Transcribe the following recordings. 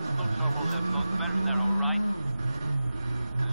And stop on left lost, very narrow right.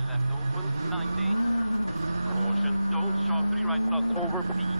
Left open, 90. Caution, don't sharp, 3 right lost, over peak.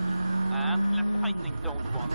And left tightening, don't one.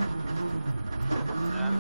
Then,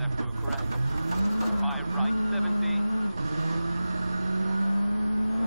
left over correct. 5 right, 70.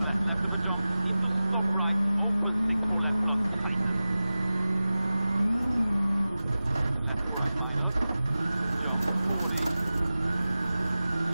Left, left over jump, into stop right, open 6 4 left plus, tighten. Left 4 right minus, jump 40.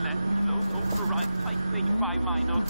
Left close, over right, tightening 5 minus.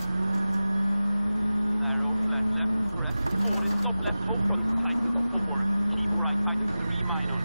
Narrow, flat left, correct, 40, stop left, open, tighten 4. Keep right, tighten 3 minus.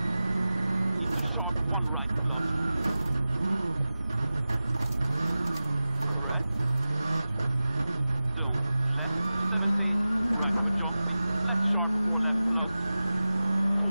Into sharp 1 right plus. Correct. Don't left 70, right over jump, left sharp 4 left plus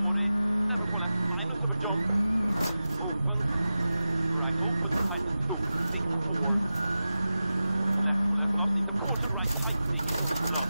40, never for left minus over jump, open, right open, tighten 2, 6 4, left for left. Lost, into caution right tightening 3 plus,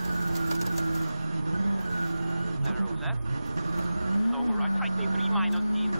narrow left, long right tightening 3 minus in.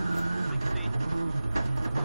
60,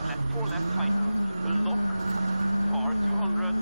left 4 left tightens, block, far 200,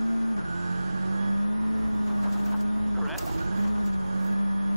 correct.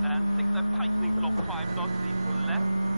And six left tightening. Block five plus equal left.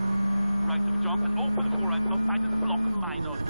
Right over jump and open four right plus tightens block minus.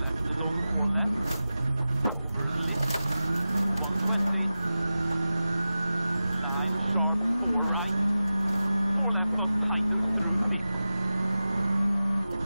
Left the long four left. Over lift. 120. Line sharp four right. Four left plus tightens through dip.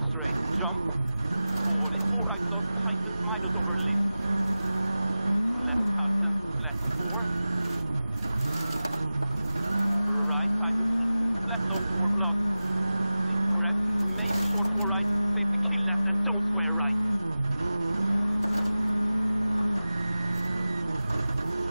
Straight jump. 40. Four right plus tightens minus over lift left tighten, left four. Right left long four plus. Incorrect, maybe short four right, safety kill left and don't square right.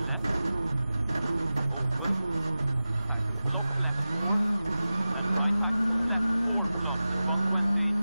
Left, open, tighten, block left four, and right tighten, left four and 120.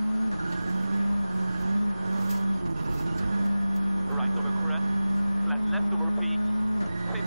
Right over correct flat left over peak, 50,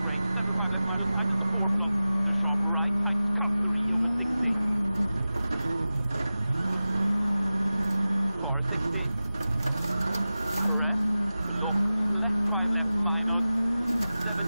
straight, 75 left minus, tightens 4 plus, the sharp right, tightens cut 3 over 60. Far 60, correct, block, left 5 left minus, 70,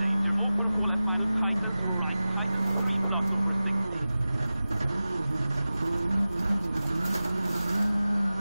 danger, open 4 left minus, tightens right, tightens 3 plus over 60.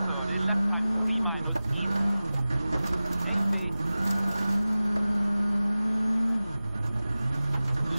30, left side 3 minus in. 80.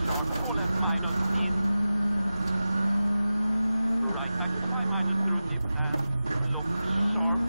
Sharp 4 left minus in. Right side 5 minus through dip and look sharp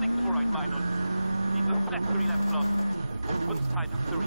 6 4 right minus. Into flat 3 left plus. Open side 3.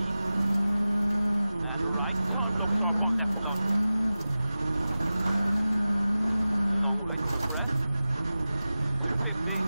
And right turn block sharp 1 left plus. Long right over press. 250.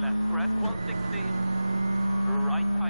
Left press 160. Right tighten 2 plus. Into. Left. Right open tighten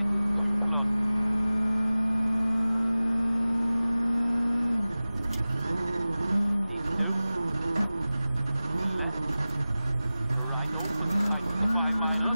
5 minus.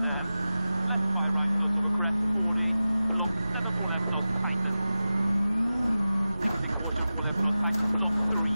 Then left 5 right plus over crest 40. Block 7 4 left plus tighten. 60 caution for left plus height, block 3.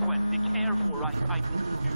20 careful right height 2.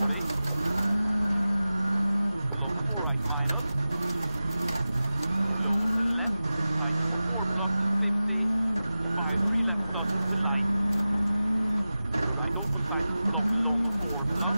40. Block 4 right minus. Low to left, height 4 block 50. 5 3 left plus to light. Right open side block long 4 plus.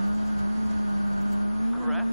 Crest.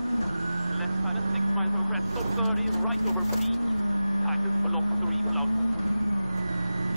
Left side 6 minus over crest, stop 30, right over peak. Tightens block 3 plus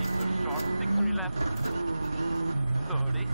into sharp 6 3 left, 30,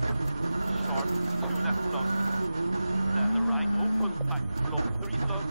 sharp 2 left plus, then the right open tight block 3 plus,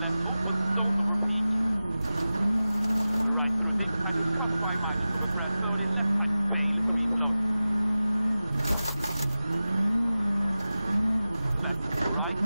left open don't over peak, right through dip tightens cut 5 minus over crest 30, left tight fail 3 plus, left to right,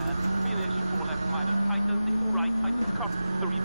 and finish 4 left minus tightens into right tightens cut 3